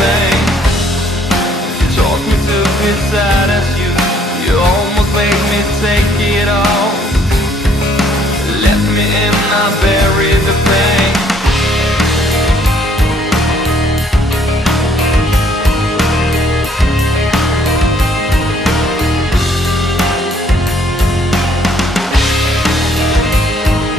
thing You talked me to inside as you. You almost made me take it all. Let me in my bed.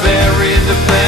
bury the the